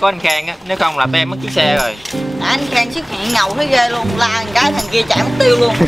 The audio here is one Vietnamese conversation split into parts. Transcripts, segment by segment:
có anh khang á nếu không là tụi em mất chiếc xe rồi. Nãy anh Khang xuất hiện ngầu thấy ghê luôn La một cái thằng kia chạy mất tiêu luôn.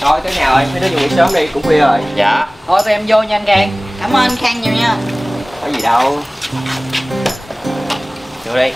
Thôi tới nhà rồi, mấy đứa chuẩn bị sớm đi, cũng khuya rồi. Dạ. Thôi tụi em vô nha anh Khang. Cảm ơn anh Khang nhiều nha. Có gì đâu. Vô đi.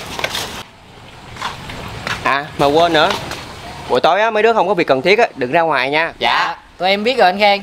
À, mà quên nữa. Buổi tối á, mấy đứa không có việc cần thiết á, đừng ra ngoài nha. Dạ. Tụi em biết rồi anh Khang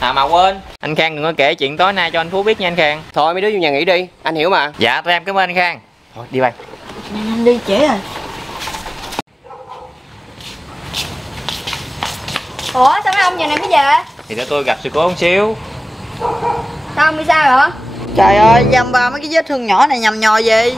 à mà quên. Anh khang đừng có kể chuyện tối nay cho anh phú biết nha anh khang. Thôi mấy đứa vô nhà nghỉ đi, anh hiểu mà. Dạ tụi em cảm ơn anh khang. Thôi đi bay. Nhanh nhanh đi trễ rồi. Ủa sao mấy ông giờ này mới về? Thì để tôi gặp sự cố một xíu. Sao ông bị sao vậy Trời ơi dăm ba mấy cái vết thương nhỏ này nhầm nhò gì?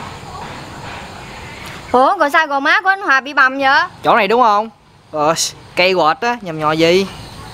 Ủa rồi sao gò má của anh Hòa bị bầm vậy? Chỗ này đúng không? Ờ, cây quệt á, nhầm nhò gì?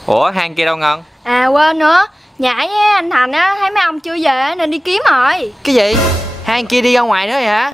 Ủa hang kia đâu ngân À quên nữa. Nhãi với anh Thành á thấy mấy ông chưa về nên đi kiếm rồi. Cái gì? Hang kia đi ra ngoài nữa vậy hả?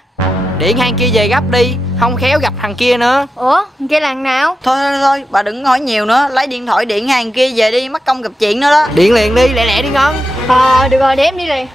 Điện hang kia về gấp đi Không khéo gặp thằng kia nữa. Ủa thằng kia làng nào? Thôi thôi thôi bà đừng hỏi nhiều nữa. Lấy điện thoại điện hàng kia về đi Mất công gặp chuyện nữa đó. Điện liền đi, lẹ lẹ đi Ngân Ờ được rồi để em đi liền.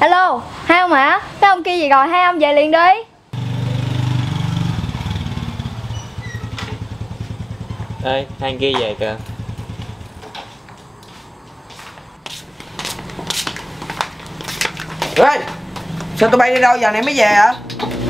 Alo hai ông hả? Mấy ông kia gì rồi? Hai ông về liền đi ê hang kia về kìa. Ê, sao tụi bay đi đâu giờ này mới về hả?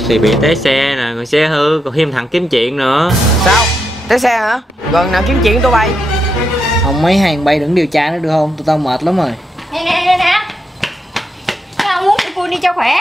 thì bị té xe nè rồi xe hư còn thêm thằng kiếm chuyện nữa. Sao? Té xe hả? Gần nào kiếm chuyện tụi bay? Không mấy hàng bay đừng điều tra nữa được không? Tụi tao mệt lắm rồi. Nè nè nè nè. Mấy ông uống sữa đi cho khỏe.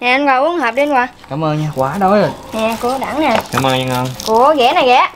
Nè anh Hòa uống hộp đi anh Hòa. Cảm ơn nha, quá đói rồi. Nè cô đẳng nè. Cảm ơn nha ngân. Của ghẻ này ghẻ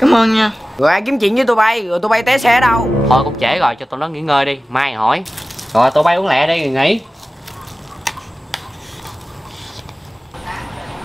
Cảm ơn nha. Rồi ai kiếm chuyện với tụi bay, rồi tụi bay té xe ở đâu? Thôi cũng trễ rồi cho tụi nó nghỉ ngơi đi. Mai hỏi. Rồi tụi bay uống lẹ đi rồi nghỉ.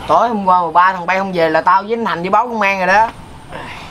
Tối hôm qua mà ba thằng bay không về là tao với anh Thành đi báo công an rồi đó.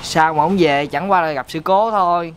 Sao mà không về, chẳng qua là gặp sự cố thôi.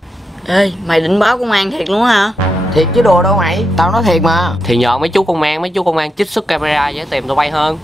Ê mày định báo công an thiệt luôn hả? Thiệt chứ đùa đâu mày, tao nói thiệt mà. Thì nhờ mấy chú công an mấy chú công an trích xuất camera để tìm tụi bay hơn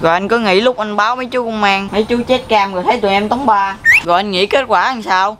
Rồi anh có nghĩ lúc anh báo mấy chú công an. Mấy chú chết cam rồi thấy tụi em tống ba. Rồi anh nghĩ kết quả làm sao?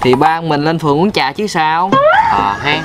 Thì ba mình lên phường uống trà chứ sao? Ờ ha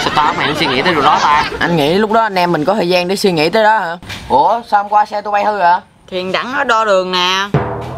sao tao mày không suy nghĩ tới điều đó ta? Anh nghĩ lúc đó anh em mình có thời gian để suy nghĩ tới đó hả? Ủa sao hôm qua xe tụi bay hư hả Thì đẳng nó đo đường nè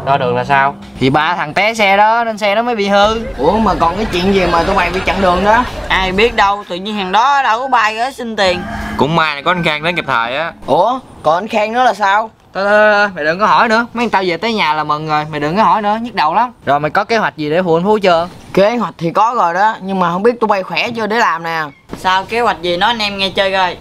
đo đường là sao? Thì ba thằng té xe đó nên xe nó mới bị hư. Ủa mà còn cái chuyện gì mà tụi mày bị chặn đường đó? Ai biết đâu tự nhiên hàng đó đâu có bay tới xin tiền. Cũng may là có anh khang đến kịp thời á. Ủa còn anh Khang nữa là sao? Thôi mày đừng có hỏi nữa. Mấy tao về tới nhà là mừng rồi Mày đừng có hỏi nữa, nhức đầu lắm. Rồi mày có kế hoạch gì để phụ anh Phú chưa? Kế hoạch thì có rồi đó Nhưng mà không biết tụi bay khỏe chưa để làm nè. Sao kế hoạch gì nói anh em nghe chơi coi.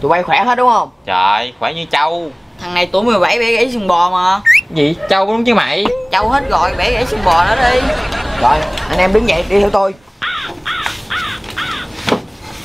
Tụi bay khỏe hết đúng không? Trời khỏe như trâu Thằng này tuổi 17 bẻ gãy xương bò mà. Gì? Trâu đúng chứ mày. Châu hết rồi bẻ gãy xương bò đó đi. Rồi anh em đứng dậy đi theo tôi.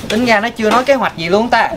Tính ra nó chưa nói kế hoạch gì luôn ta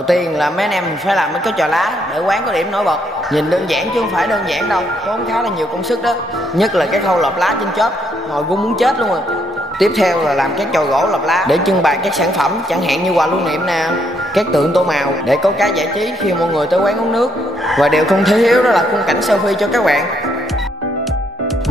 Đầu tiên là mấy anh em phải làm mấy cái trò lá để quán có điểm nổi bật. Nhìn đơn giản chứ không phải đơn giản đâu. Tốn khá là nhiều công sức đó. Nhất là cái khâu lọc lá trên chớp. Ngồi cũng muốn chết luôn rồi. Tiếp theo là làm các trò gỗ lọc lá để trưng bày các sản phẩm, chẳng hạn như quà lưu niệm nè, các tượng tô màu để có cái giải trí khi mọi người tới quán uống nước. Và điều không thể thiếu đó là khung cảnh selfie cho các bạn.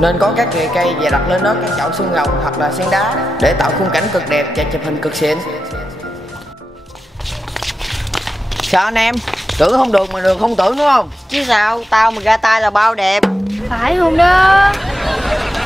Nên có các nghề cây và đặt lên đó các chậu xương rồng hoặc là sen đá để tạo khung cảnh cực đẹp và chụp hình cực xịn sao anh em? Tưởng không được mà được không tưởng đúng không? Chứ sao? Tao mà ra tay là bao đẹp. Phải không đó?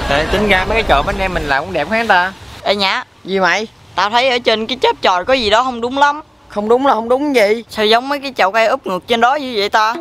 Ê, tính ra mấy cái trò bên em mình làm cũng đẹp hết ta. Ê nhã. Gì mày? Tao thấy ở trên cái chớp trò có gì đó không đúng lắm. Không đúng là không đúng gì. Sao giống mấy cái chậu cây úp ngược trên đó như vậy ta?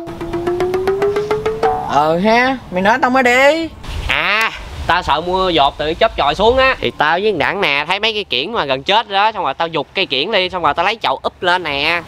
Ờ ha mày nói tao mới để ý à tao sợ mua dột từ chóp chòi xuống á. Thì tao với đảng nè thấy mấy cây kiển mà gần chết đó xong rồi tao giục cây kiển đi xong rồi tao lấy chậu úp lên nè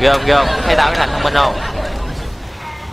ghê không ghê không? Thấy tao cái thành thông minh không?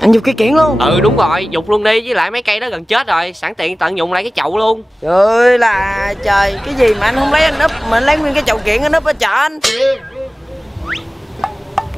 Anh dục cái kiển luôn. Ừ đúng rồi. Dục luôn đi với lại mấy cây đó gần chết rồi. Sẵn tiện tận dụng lại cái chậu luôn. Trời ơi là trời cái gì mà anh không lấy anh úp mà anh lấy nguyên cái chậu kiện anh úp ở chợ anh.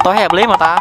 Tôi thấy hợp lý mà ta?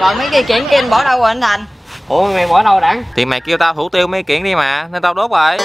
Rồi mấy cây kiển kia anh bỏ đâu rồi anh Thành? Ủa mày bỏ đâu đặng? Thì mày kêu tao thủ tiêu mấy kiện đi mà nên tao đốt rồi.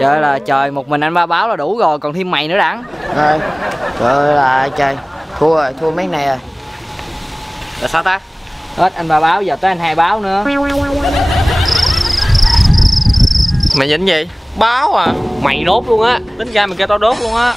Trời là trời một mình anh ba báo là đủ rồi còn thêm mày nữa đẳng rồi trời ơi là trời. Thua rồi thua mấy này rồi là sao ta? Hết anh ba báo giờ tới anh hai báo nữa. Mày nhìn gì báo à? Mày đốt luôn á. Tính ra mày kêu tao đốt luôn á.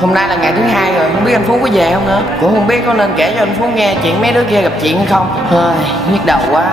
Hôm nay là ngày thứ hai rồi không biết anh phú có về không nữa? Cũng không biết có nên kể cho anh phú nghe chuyện mấy đứa kia gặp chuyện hay không. Hơi nhức đầu quá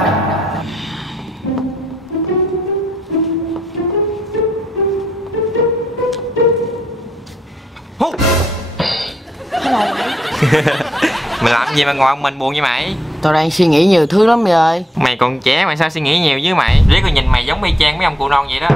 mày làm gì mà ngồi mình buồn như mày? Tao đang suy nghĩ nhiều thứ lắm mày ơi. Mày còn trẻ mày sao suy nghĩ nhiều với mày riết rồi nhìn mày giống y chang mấy ông cụ non vậy đó.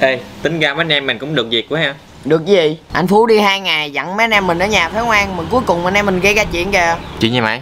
Ê tính ra mấy anh em mình cũng được việc quá ha. Được gì? Anh phú đi hai ngày dặn mấy anh em mình ở nhà phải không an mà cuối cùng anh em mình gây ra chuyện kìa. Chuyện gì mày?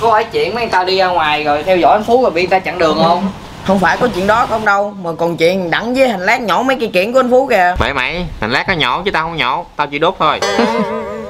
Có phải chuyện mấy người ta đi ra ngoài rồi theo dõi anh Phú rồi bị người ta chặn đường không? Không phải có chuyện đó không đâu mà còn chuyện đặng với hành lát nhổ mấy cây kiện của anh phú kìa. Bởi mày thành lát nó nhổ chứ tao không nhổ tao chỉ đốt thôi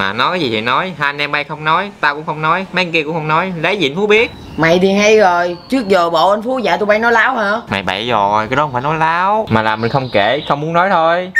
mà nói cái gì thì nói hai anh em bay không nói tao cũng không nói mấy anh kia cũng không nói lấy gì anh phú biết. Mày thì hay rồi trước giờ bộ anh phú dạy tụi bay nói láo hả? Mày bậy rồi cái đó không phải nói láo. Mà làm mình không kể không muốn nói thôi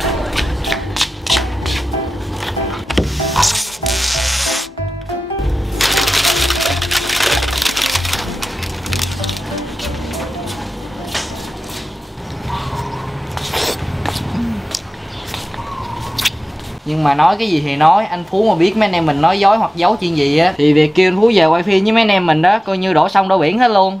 Nhưng mà nói cái gì thì nói. Anh Phú mà biết mấy anh em mình nói dối hoặc giấu chuyện gì á Thì việc kêu anh Phú về quay phim với mấy anh em mình đó Coi như đổ sông đổ biển hết luôn.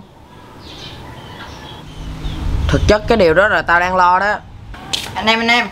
Thực chất cái điều đó là tao đang lo đó. Anh em anh em.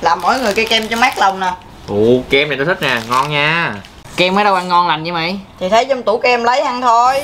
Làm mỗi người cây kem cho mát lòng nè. Ồ kem này tao thích nè ngon nha. Kem ở đâu ăn ngon lành vậy mày? Thì thấy trong tủ kem lấy ăn thôi.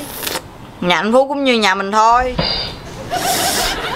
Nhà anh Phú cũng như nhà mình thôi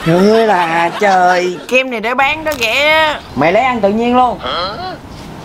trời ơi là trời. Kem này để bán đó kìa. Mày lấy ăn tự nhiên luôn.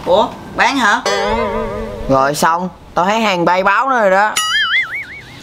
Ủa bán hả? Rồi xong tao thấy hàng bay báo nữa rồi đó.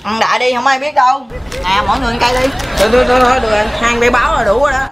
Ăn đại đi không ai biết đâu. Nè mỗi người ăn cây đi. Thôi thôi thôi thôi được rồi. Hàng bay báo là đủ rồi đó.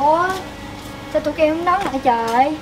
Ủa Sao tụi kia không đón lại trời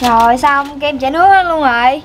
Rồi xong kem chảy nước hết luôn rồi?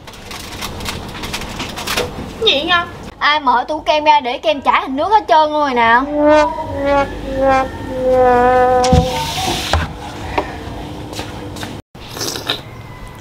Gì không? Ai mở tủ kem ra để kem chảy thành nước hết trơn luôn rồi nào?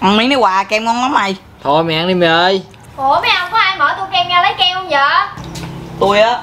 Ăn miếng đi quà kem ngon lắm mày. Thôi mày ăn đi mày ơi. Ủa mấy ông có ai mở tủ kem ra lấy kem không vậy? Tôi á.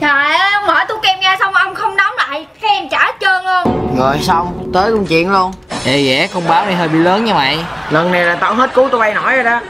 Trời ơi, ông mở tủ kem ra xong ông không đóng lại Kem chảy hết trơn luôn. Rồi xong. Tới công chuyện luôn Ê, dễ không báo này hơi bị lớn nha mày. Lần này là tao hết cứu tụi bay nổi rồi đó.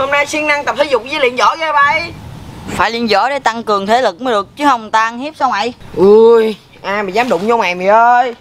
Hôm nay siêng năng tập thể dục với luyện võ ghê bay. Phải liên võ để tăng cường thể lực mới được Chứ không ta ăn hiếp sao mày? Ui, ai mà dám đụng vô mày mày ơi.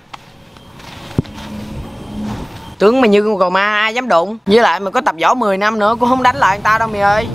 Tướng mày như con cò ma ai dám đụng? Với lại mày có tập võ 10 năm nữa cũng không đánh lại người ta đâu mày ơi.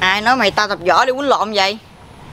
Ai nói mày tao tập võ để quýnh lộn vậy?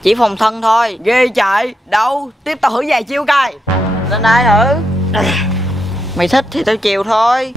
Chỉ phòng thân thôi. Ghê trời, đâu, tiếp tao thử vài chiêu coi. Lên đây thử. Mày thích thì tao chiều thôi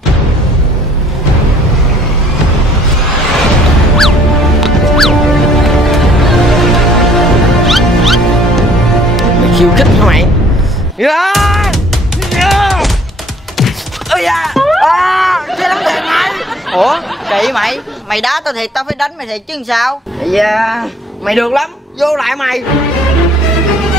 mày đá tao thiệt tao phải đánh mày thiệt chứ sao? Ây da, mày được lắm. Vô lại mày.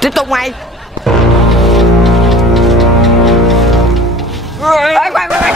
Tiếp tục mày. Ê, khoan, khoan, khoan.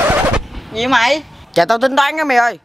Gì mày? Chờ tao tính toán á mày ơi.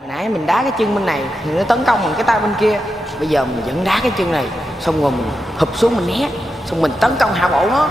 Hồi nãy mình đá cái chân bên này Thì nó tấn công bằng cái tay bên kia. Bây giờ mình vẫn đá cái chân này Xong rồi mình hụp xuống mình né Xong mình tấn công hạ bộ nó.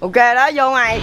Ok đó vô mày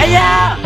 Ây da.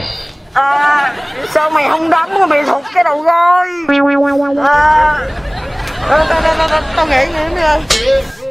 À, Sao mày không đấm mà mày thụt cái đầu rồi à, à, tao, tao, tao, tao, tao nghĩ nghĩ mày ơi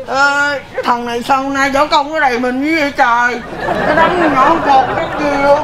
à, Cái thằng này sao hôm nay võ công nó đầy mình như vậy trời? Cái đánh nhỏ cột cái chiều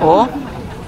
Ủa?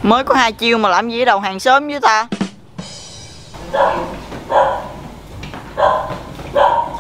Mới có hai chiêu mà làm gì ở đầu hàng sớm với ta?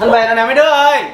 Anh về nè mấy đứa ơi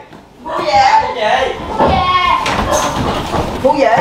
Phú về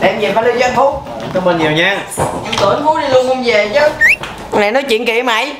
Đem về phải đi cho anh Phú Cảm ơn nhiều nha. Em tưởng Phú đi luôn không về chứ. Này nói chuyện kỹ mày.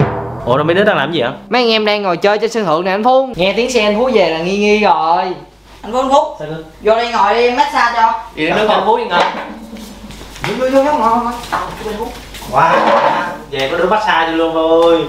Ủa rồi mấy đứa đang làm gì vậy? Mấy anh em đang ngồi chơi trên sân thượng nè anh Phú Nghe tiếng xe anh Phú về là nghi nghi rồi. Anh Phú, anh Phú Vô đây ngồi đi em massage cho. Đi đến nước con Phú đi ngồi. Vô vô vô ngồi ngồi ngồi. Wow. Về có đứa massage luôn thôi.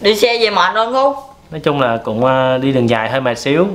Đi xe về mệt rồi anh Phú nói chung là cũng ờ, đi đường dài hơi mệt xíu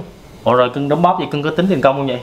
Ủa rồi cưng đóng bóp vậy cưng có tính tiền công không vậy?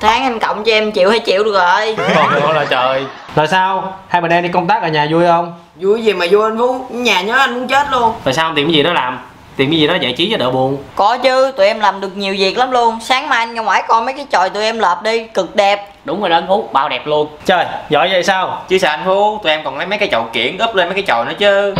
Tháng anh cộng cho em triệu hai triệu được rồi Còn nữa là trời Rồi sao? Hai bạn em đi công tác ở nhà vui không? Vui gì mà vui anh Phú Nhà nhớ anh muốn chết luôn Rồi sao không tìm cái gì đó làm? Tìm cái gì đó giải trí cho đỡ buồn Có chứ, tụi em làm được nhiều việc lắm luôn Sáng mai anh ra ngoài coi mấy cái tròi tụi em lợp đi Cực đẹp Đúng rồi đó anh Phú, bao đẹp luôn Trời, giỏi vậy sao? Chứ sao anh Phú Tụi em còn lấy mấy cái chậu kiển úp lên mấy cái chòi nữa chứ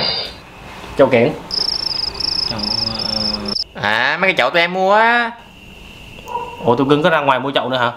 Châu Kiển À mấy cái chậu tụi em mua á Ủa tụi cưng có ra ngoài mua chậu nữa hả?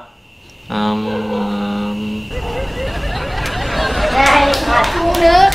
Đây, mà xuống nước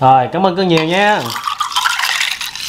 Rồi, cảm ơn cưng nhiều nha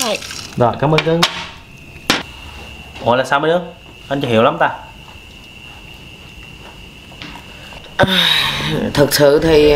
Đây. Rồi, cảm ơn cưng Ủa là sao mấy đứa? Anh chưa hiểu lắm ta Thực sự thì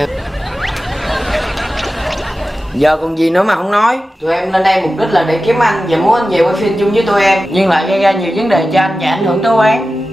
Giờ còn gì nữa mà không nói. Tụi em lên đây mục đích là để kiếm anh Và muốn anh về quay phim chung với tụi em. Nhưng lại gây ra nhiều vấn đề cho anh và ảnh hưởng tới quán.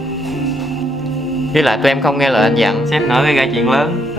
Với lại tụi em không nghe lời anh dặn Sếp nói gây ra chuyện lớn.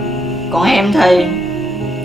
Còn em thì?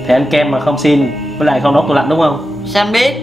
Thì anh kem mà không xin Với lại không nấu tủ lạnh đúng không? Sao anh biết?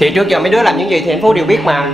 Thì trước giờ mấy đứa làm những gì thì anh Phú đều biết mà.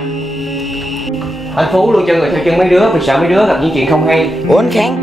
Anh Phú luôn cho người theo chân mấy đứa vì sợ mấy đứa gặp những chuyện không hay. Ủa anh Khang?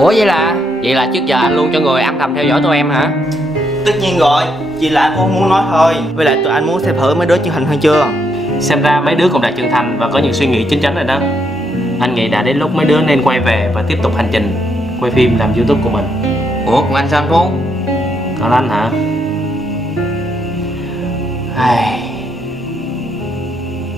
Ủa vậy là Vậy là trước giờ anh luôn cho người âm thầm theo dõi tụi em hả? Tất nhiên rồi, chỉ là anh cũng muốn nói thôi. Với lại tụi anh muốn xem thử mấy đứa chân thành hơn chưa? Xem ra mấy đứa cũng đã trưởng thành và có những suy nghĩ chín chắn rồi đó. Anh nghĩ đã đến lúc mấy đứa nên quay về và tiếp tục hành trình Quay phim làm youtube của mình. Ủa còn anh sao anh Phú? Còn anh hả? Ai...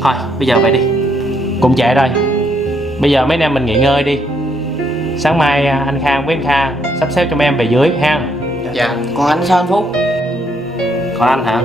Thôi bây giờ vậy đi. Cũng trễ rồi. Bây giờ mấy anh em mình nghỉ ngơi đi Sáng mai à, anh Khang với anh Kha sắp xếp cho em về dưới ha? Dạ. Còn anh sao anh Phú Còn anh hả?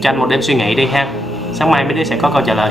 Cho anh một đêm suy nghĩ đi ha. Sáng mai mấy đứa sẽ có câu trả lời.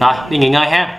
Rồi đi nghỉ ngơi ha.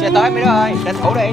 Xe tới mấy đứa ơi, tranh thủ đi.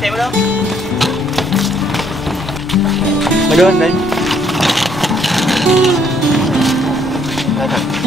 Xem mấy đứa. Mấy đứa anh đi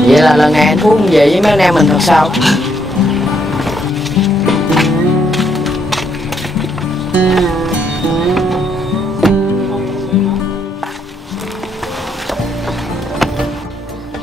Vậy là lần này anh Phú không về với mấy anh em mình thật sao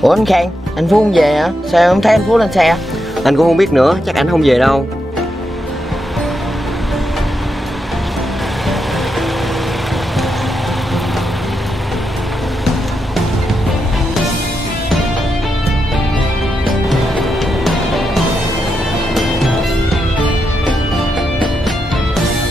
Ủa anh Khang, anh Phú không về hả? Sao em không thấy anh Phú lên xe? Anh cũng không biết nữa, chắc anh không về đâu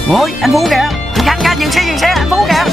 Ôi, anh Phú kìa. Anh Khang kìa, dừng xe, dừng xe, anh Phú kìa.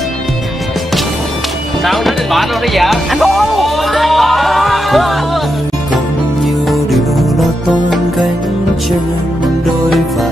Sao nó định bỏ anh luôn đấy giờ Anh Phú. Còn nhiều điều lo toan gánh trên đôi vai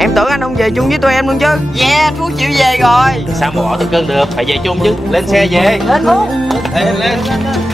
Em tưởng anh không về chung với tụi em luôn chứ. Yeah, anh Phú chịu về rồi. Sao mà bỏ tụi cưng được? Phải về chung chứ. Lên xe về. Lên Phú. Lên lên.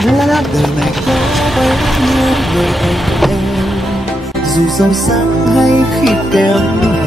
Đời này có bấy nhiêu người anh em. Dù giàu sang hay khi hèn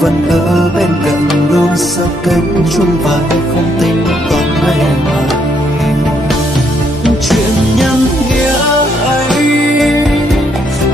vẫn ở bên cạnh luôn sát cánh chung vai không tính toán về mãi chuyện nhân nghĩa ấy,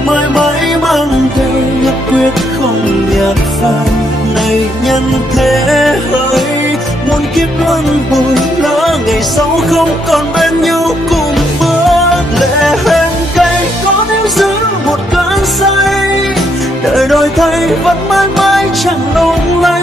mãi mãi mang theo nhất quyết không nhạt phai. Này nhân thế hỡi muôn kiếp luân hồi lỡ, ngày sau không còn bên nhau cùng bước lệ. Hẹn cây có níu giữ một cơn say, đời đổi thay vẫn mãi mãi chẳng lung lay